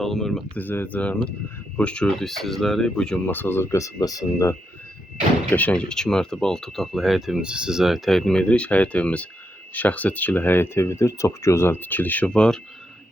Salam hörmətli izləyicilərimiz. Xoş gördük sizləri. Bu gün Masazır qəsəbəsində qəşəng 2 mərtəbə 6 otaqlı həyət evimizi sizə təqdim edirik. Həyət evimiz şəxsi tikili həyət evidir. Çox gözəl tikilişi var.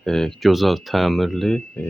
E, gözəl təmirli, e,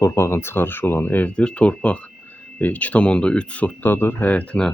torpağın çıxarışı olan evdir. Torpaq e, 2,3 sotdadır. Həyətinə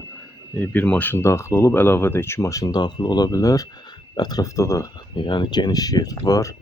e, bir maşın daxil olub, əlavə də 2 maşın daxil ola bilər. Ətrafda da yəni geniş yer var.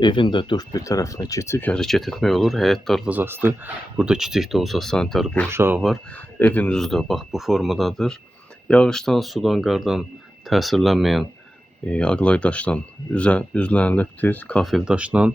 Evin də dörd bir tərəfinə keçib hərəkət etmək olur. Həyət darvazasıdır. Burada kiçik də olsa sanitar qovşağı var. Evin üzü də bax bu formadadır. Yağışdan, sudan, qardan təsirlənməyən e, ağlay daşdan üzə, üzlənilibdir. Kafel daşla.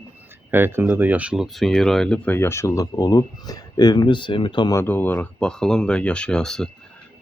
Həyətində də yaşıllıq üçün yer ayrılıb və yaşıllıq olub. Evimiz e, mütəmadi olaraq baxılan və yaşayası,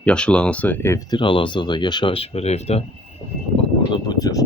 yaşılansı evdir. Hal-hazırda yaşayış var evdə. Bax burada bu cür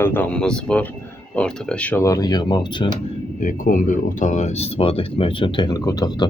əldamımız var. Artıq əşyaları yığmaq üçün e, kombi otağı istifadə etmək üçün texniki otaqda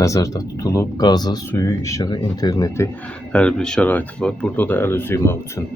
nəzərdə tutulub. Qazı, suyu, işığı, interneti, hər bir şəraiti var. Burada da əl üzü yumaq üçün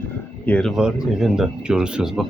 yeri var. Evin də görürsünüz bax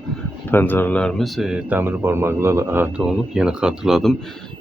pəncərələrimiz e, dəmir barmaqlarla əhatə olunub. Yenə xatırladım.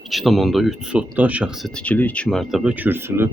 2,3 sotda şəxsi tikili 2 mərtəbə kürsülü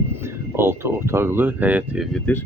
6 otaqlı həyət evidir.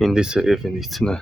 İndi isə evin içinə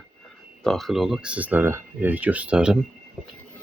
daxil olaq sizlərə evi göstərim.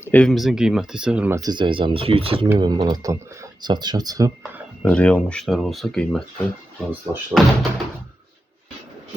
Evimizin qiyməti isə hörmətli izləyicimiz 120 min manatdan satışa çıxıb real müştəri olsa qiymətdə razılaşılır.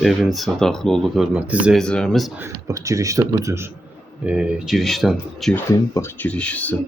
Evin içinə daxil olduq hörmətli izləyicilərimiz. Bax girişdə bu cür e, girişdən girdim. Bax giriş hissə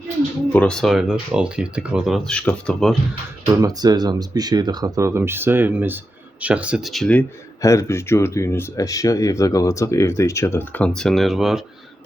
bura sayılır. 6-7 kvadrat şkaf da var. Hörmətli izləyicilərimiz bir şey də xatırladım sizə. Evimiz şəxsi tikili. Hər bir gördüyünüz əşya evdə qalacaq. Evdə 2 ədəd kondisioner var.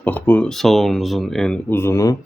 Bax bu salonumuzun en uzunu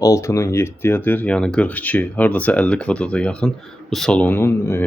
6-nın 7-yədir. Yəni 42, hardasa 50 kvadrata yaxın bu salonun e,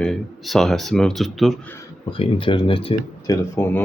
sahəsi mövcuddur. Bax interneti, telefonu,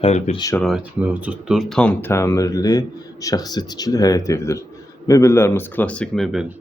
hər bir şərait mövcuddur. Tam təmirli, şəxsi tikili həyət evidir. Mebellərimiz klassik mebel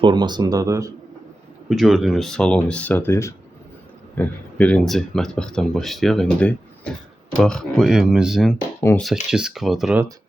formasındadır. Bu gördüyünüz salon hissədir. Eh, Birinci mətbəxdən başlayaq indi. Bax bu evimizin 18 kvadrat,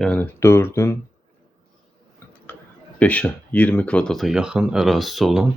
yəni 4-ün 5-ə 20 kvadrata yaxın ərazisi olan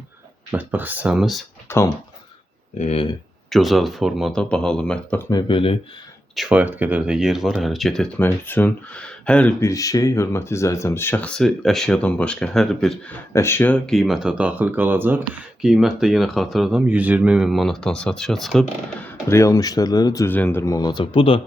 mətbəx hissəmiz tam e, gözəl formada bahalı mətbəx mebeli, kifayət qədər də yer var hərəkət etmək üçün. Hər bir şey hörmətli izləyicimiz şəxsi əşyadan başqa hər bir əşya qiymətə daxil qalacaq. Qiymət də yenə xatırladım 120 min manatdan satışa çıxıb real müştərilərə cüzi endirmə olacaq. Bu da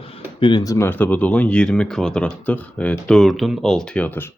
birinci mərtəbədə olan 20 kvadratlıq e, 4-ün 6-yadır.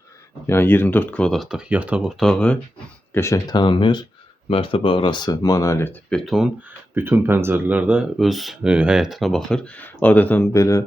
Yəni 24 kvadratlıq yataq otağı, qəşəng təmir, mərtəbə arası monolit beton, bütün pəncərələr də öz e, həyətinə baxır. Adətən belə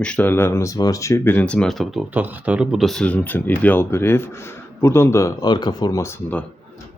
müştərilərimiz var ki, birinci mərtəbədə otaq axtarır. Bu da sizin üçün ideal bir ev. Buradan da arka formasında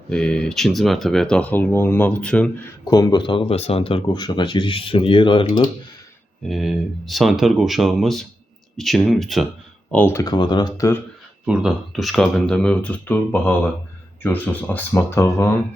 e, ikinci mərtəbəyə daxil olmaq üçün kombi otağı və sanitar qovşağa giriş üçün yer ayrılıb. E, sanitar qovşağımız 2-nin 3-ə 6 kvadratdır. Burada duş kabini də mövcuddur. Bahalı görürsünüz asma tavan,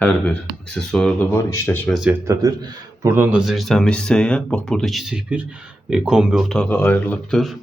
hər bir aksesuar da var, işlək vəziyyətdədir. Buradan da zirzəmi hissəyə, bax burada kiçik bir e, kombi otağı ayrılıbdır.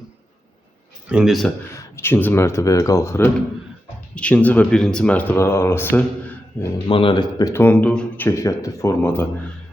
İndi isə ikinci mərtəbəyə qalxırıq. İkinci və birinci mərtəbə arası e, monolit betondur, keyfiyyətli formada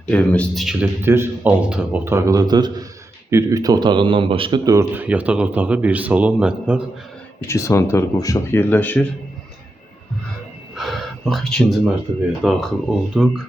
evimiz tikilibdir. 6 otaqlıdır. Bir ütü otağından başqa 4 yataq otağı, bir salon, mətbəx, 2 sanitar qovşaq yerləşir. Bax ikinci mərtəbəyə daxil olduq.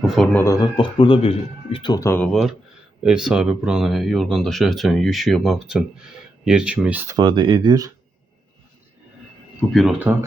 Bu formadadır. Bax burada bir ütü otağı var. Ev sahibi buranı yorğan daşımaq üçün, yük yığmaq üçün yer kimi istifadə edir. Bu bir otaq.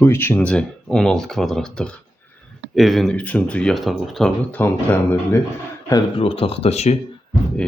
Bu ikinci 16 kvadratlıq evin üçüncü yataq otağı tam təmirli. Hər bir otaqdakı e,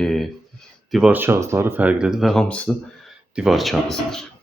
divar kağızları fərqlidir və hamısı divar kağızıdır.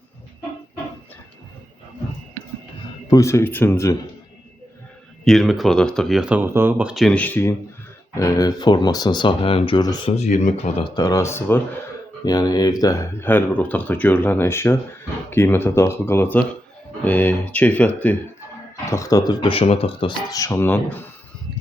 Bu isə üçüncü 20 kvadratlıq yataq otağı. Bax genişliyin e, formasını, sahəni görürsünüz. 20 kvadratlı ərazisi var. Yəni evdə hər bir otaqda görülən əşya qiymətə daxil qalacaq. E, keyfiyyətli taxtadır, döşəmə taxtasıdır. Şamdan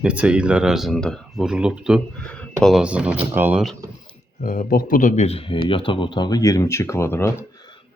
neçə illər ərzində vurulubdur. Hal-hazırda da qalır. E, bax bu da bir yataq otağı 22 kvadrat.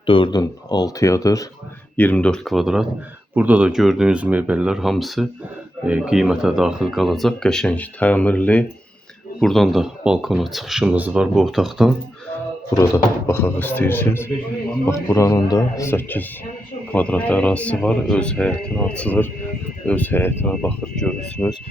4'ün 6'yadır. 24 kvadrat. Burada da gördüğünüz mebellər hamısı e, qiymətə daxil qalacaq. Qəşəng təmirli. Buradan da balkona çıxışımız var bu otaqdan. Burada baxaq istəyirsiniz. Bax buranın da 8 kvadrat ərazisi var. Öz həyətinə açılır. Öz həyətinə baxır görürsünüz.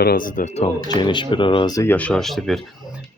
Ərazi də tam geniş bir ərazi, yaşayışlı bir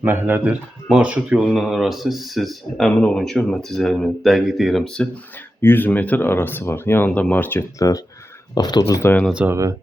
məhəllədir. Marşrut yolundan arası siz əmin olun ki, hörmətli izləyicilər, dəqiq deyirəm sizə 100 metr arası var. Yanında marketlər, avtobus dayanacağı,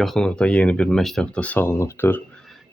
yaxınlıqda yeni bir məktəb də salınıbdır.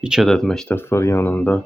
2 ədəd məktəb var yanında.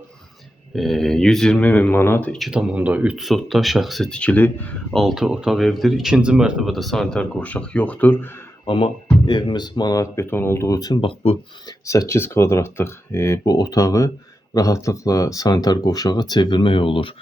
E, 120 min manat 2,3 sotda şəxsi tikili 6 otaq evdir. İkinci mərtəbədə sanitar qovşaq yoxdur. Amma evimiz manat beton olduğu üçün bax bu 8 kvadratlıq e, bu otağı rahatlıqla sanitar qovşağa çevirmək olur.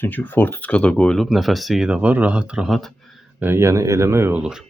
Çünki fortuçka da qoyulub, nəfəsliyi də var, rahat-rahat e, yəni eləmək olur.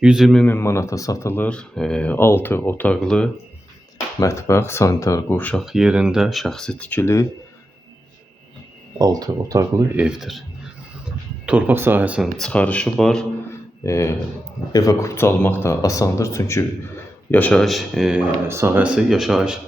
120 min manata satılır. E, 6 otaqlı mətbəx, sanitar qovşaq yerində şəxsi tikili 6 otaqlı evdir. Torpaq sahəsinin çıxarışı var. E, evə kupça almaq da asandır çünki yaşayış e, sahəsi, yaşayış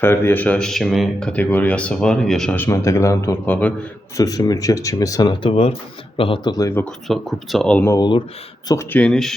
fərdi yaşayış kimi kateqoriyası var. Yaşayış məntəqələrinin torpağı xüsusi mülkiyyət kimi sənədi var. Rahatlıqla evə kupça, kupça almaq olur. Çox geniş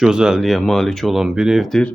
gözəlliyə malik olan bir evdir.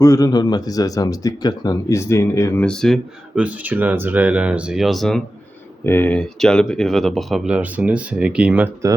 Buyurun hörmətli izləyicilərimiz, diqqətlə izləyin evimizi, öz fikirlərinizi, rəylərinizi yazın. E, gəlib evə də baxa bilərsiniz. E, qiymət də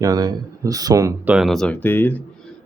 yəni son dayanacaq deyil,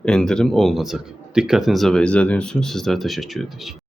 endirim olunacaq. Diqqətinizə və izlədiyiniz üçün sizlərə təşəkkür edirik.